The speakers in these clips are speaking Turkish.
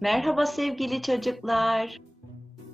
Merhaba sevgili çocuklar.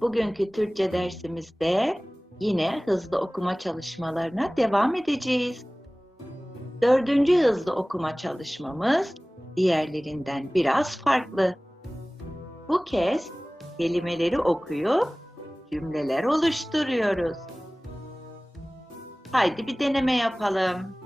Bugünkü Türkçe dersimizde yine hızlı okuma çalışmalarına devam edeceğiz. Dördüncü hızlı okuma çalışmamız diğerlerinden biraz farklı. Bu kez kelimeleri okuyup cümleler oluşturuyoruz. Haydi bir deneme yapalım.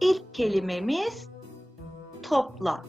İlk kelimemiz topla.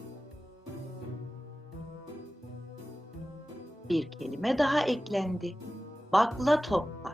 Bir kelime daha eklendi. Bakla topla.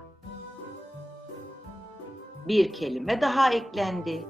Bir kelime daha eklendi.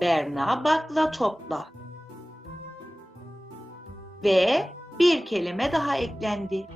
Berna bakla topla. Ve bir kelime daha eklendi.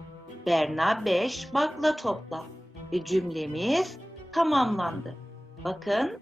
Berna beş bakla topla. Ve cümlemiz tamamlandı. Bakın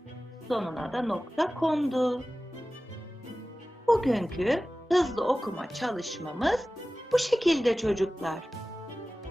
sonuna da nokta kondu. Bugünkü hızlı okuma çalışmamız bu şekilde çocuklar.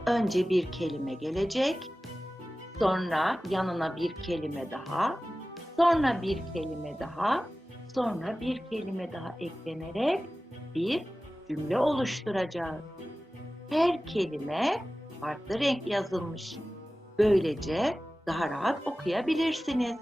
Önce bir kelime gelecek, sonra yanına bir kelime daha, sonra bir kelime daha, sonra bir kelime daha eklenerek bir cümle oluşturacağız. Her kelime farklı renk yazılmış. Böylece daha rahat okuyabilirsiniz.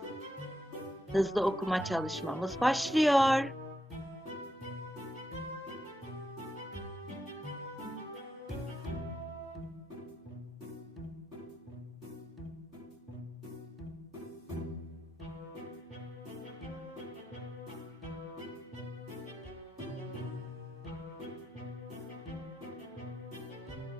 Hızlı okuma çalışmamız başlıyor.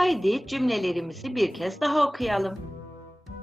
Haydi cümlelerimizi bir kez daha okuyalım.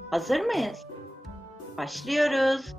Hazır mıyız? Başlıyoruz.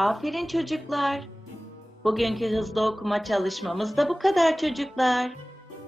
Aferin çocuklar. Bugünkü hızlı okuma çalışmamız da bu kadar çocuklar.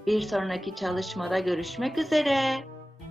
Bir sonraki çalışmada görüşmek üzere.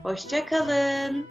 Hoşça kalın.